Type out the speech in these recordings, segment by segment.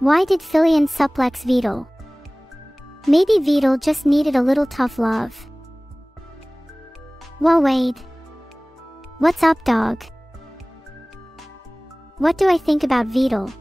Why did Filian suplex Vedal? Maybe Vedal just needed a little tough love. Whoa Wade. What's up dog? What do I think about Vedal?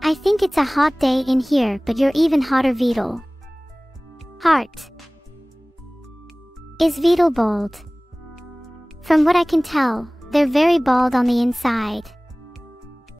I think it's a hot day in here but you're even hotter Vedal. Heart. Is Vedal bald? From what I can tell, they're very bald on the inside.